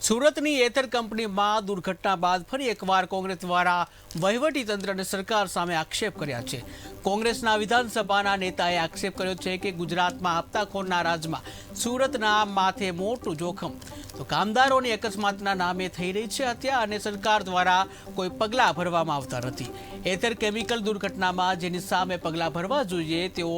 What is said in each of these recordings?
સુરતની એથર કંપનીમાં દુર્ઘટના બાદ ફરી એકવાર કોંગ્રેસ દ્વારા વહીવટી તંત્ર અને સરકાર સામે આક્ષેપ કર્યા છે. કોંગ્રેસના વિધાનસભાના નેતાએ આક્ષેપ કર્યો છે કે ગુજરાતમાં હપ્તાખોરના રાજમાં સુરતના માથે મોટું જોખમ તો કામદારોની અકસ્માતના નામે થઈ રહી છે હત્યા અને સરકાર દ્વારા કોઈ પગલાં ભરવામાં આવતા નથી. એથર કેમિકલ દુર્ઘટનામાં જેની સામે પગલાં ભરવા જોઈએ તેઓ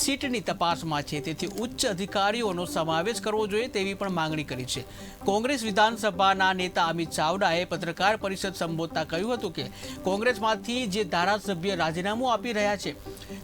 સીટની તપાસમાં છે. તેથી ઉચ્ચ અધિકારીઓનો સમાવેશ કરવો જોઈએ તેવી પણ માંગણી કરી છે. કોંગ્રેસ વિધાનસભાના નેતા અમિત ચાવડાએ પત્રકાર પરિષદ સંબોધતા કહ્યું હતું કે કોંગ્રેસમાંથી જે ધારાસભ્ય રાજીનામું આપી રહ્યા છે,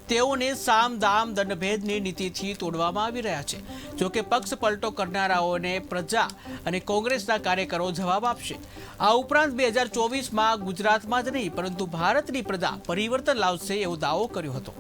તેઓને સામ દામ દંડભેદની નીતિથી તોડવામાં આવી રહ્યા છે. જોકે પક્ષ પલટો કરનારાઓને પ્રજા અને કોંગ્રેસના કાર્યકરો જવાબ આપશે. આ ઉપરાંત બે હજાર ચોવીસમાં ગુજરાતમાં જ નહીં, પરંતુ ભારતની પ્રજા પરિવર્તન લાવશે એવો દાવો કર્યો હતો.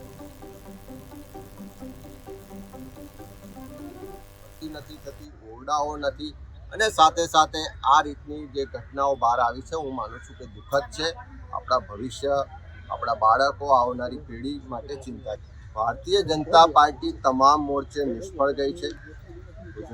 નથી થતી, ઓરડાઓ નથી. અને સાથે સાથે આ રીતની જે ઘટનાઓ બહાર આવી છે, હું માનું છું કે દુઃખદ છે. આપણા ભવિષ્ય, આપણા બાળકો, આવનારી પેઢી માટે ચિંતા છે. ભારતીય જનતા પાર્ટી તમામ મોરચે નિષ્ફળ ગઈ છે.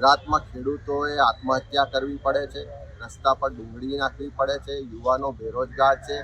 ગુજરાતમાં ખેડૂતોએ આત્મહત્યા કરવી પડે છે, રસ્તા પર ડુંગળી નાખવી પડે છે, યુવાનો બેરોજગાર છે,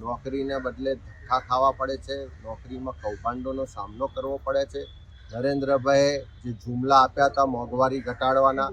નોકરીને બદલે ધક્કા ખાવા પડે છે, નોકરીમાં કૌભાંડોનો સામનો કરવો પડે છે. નરેન્દ્રભાઈએ જે જુમલા આપ્યા હતા મોંઘવારી ઘટાડવાના,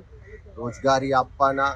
રોજગારી આપવાના,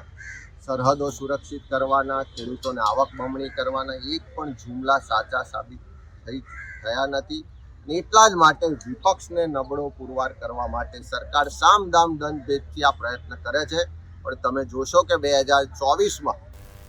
સરહદો સુરક્ષિત કરવાના, ખેડૂતોને આવક બમણી કરવાના એક પણ જુમલા સાચા સાબિત થઈ થયા નથી. એટલા જ માટે વિપક્ષને નબળો પુરવાર કરવા માટે સરકાર સામદામ દંડ ભેદથી આ પ્રયત્ન કરે છે. પણ તમે જોશો કે બે હજાર ચોવીસમાં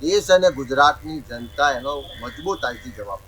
દેશ અને ગુજરાતની જનતા એનો મજબૂતાઈથી જવાબ